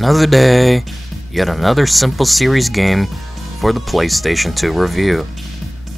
Another day, yet another simple series game for the PlayStation 2 review.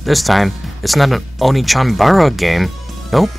This time, it's not an Onechanbara game. Nope,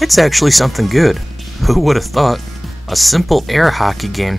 it's actually something good. Who would have thought a simple air hockey game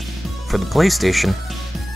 for the PlayStation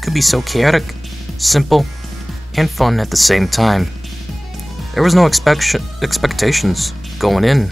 could be so chaotic, simple, and fun at the same time? There was no expect- expectations going in,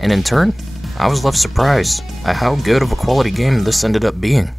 and in turn, I was left surprised at how good of a quality game this ended up being.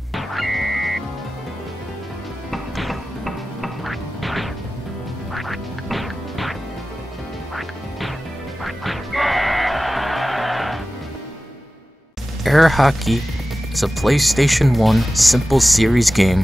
Air Hockey is a PlayStation 1 simple series game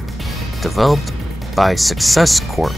developed by Success Corp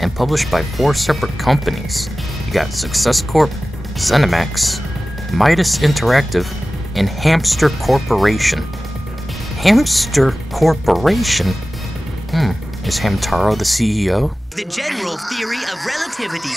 and published by four separate companies. You got Success Corp, ZeniMax, Midas Interactive, and Hamster Corporation. Hamster Corporation? Hmm, is Hamtaro the CEO? The general theory of relativity.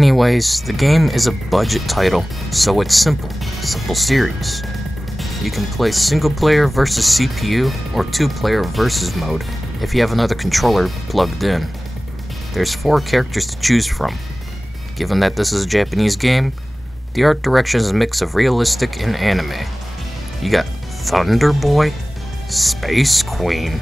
Anyways, the game is a budget title, so it's simple. Simple series. You can play single player versus CPU or two player versus mode if you have another controller plugged in. There's four characters to choose from. Given that this is a Japanese game, the art direction is a mix of realistic and anime. You got Thunder Boy, Space Queen,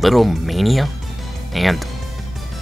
Little Mania, and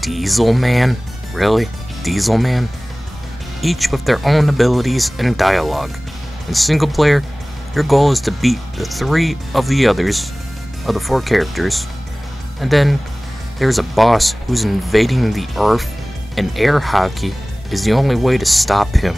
Diesel Man? Really? Diesel Man? Each with their own abilities and dialogue. In single player, your goal is to beat the three of the others of the four characters, and then there's a boss who's invading the Earth, and air hockey is the only way to stop him.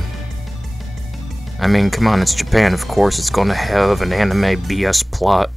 I mean, come on, it's Japan, of course, it's gonna have an anime BS plot.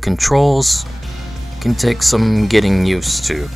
Controls can take some getting used to.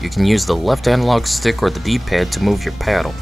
You can use the left analog stick or the D-pad to move your paddle.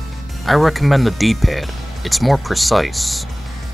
I recommend the D-pad, it's more precise.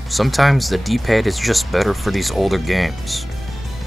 Sometimes the D-pad is just better for these older games.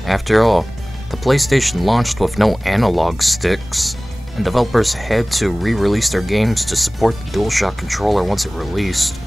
After all, the PlayStation launched with no analog sticks, and developers had to re-release their games to support the DualShock controller once it released.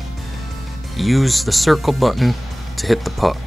Use the circle button to hit the puck.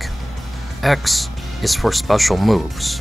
X is for special moves.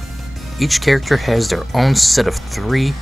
Each character has their own set of three,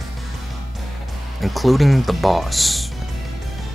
including the boss.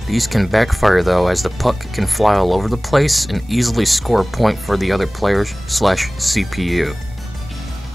These can backfire though, as the puck can fly all over the place and easily score a point for the other players slash CPU.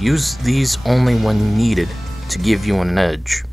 Use these only when needed to give you an edge.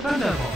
Thunderbolt.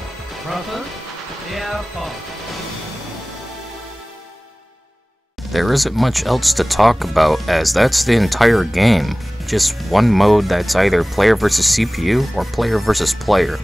There isn't much else to talk about as that's the entire game. Just one mode that's either player versus CPU or player versus player.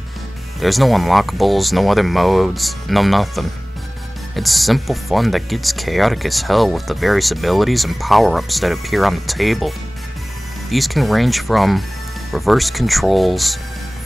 There's no unlockables, no other modes, no nothing. It's simple fun that gets chaotic as hell with the various abilities and power-ups that appear on the table. These can range from reverse controls,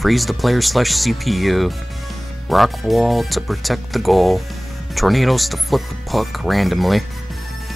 freeze the player slash CPU, rock wall to protect the goal, tornadoes to flip the puck randomly,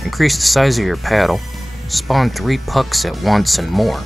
increase the size of your paddle, spawn three pucks at once, and more.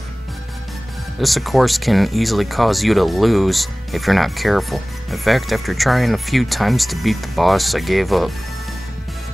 This, of course, can easily cause you to lose if you're not careful. In fact, after trying a few times to beat the boss, I gave up.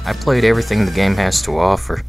I played everything the game has to offer.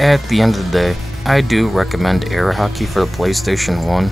At the end of the day, I do recommend Air Hockey for the PlayStation 1.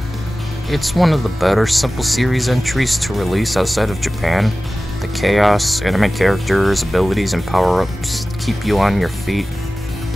It's one of the better simple series entries to release outside of Japan. The chaos, anime characters, abilities, and power ups keep you on your feet,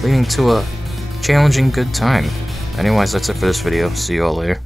leading to a challenging good time. Anyways, that's it for this video. See you all later.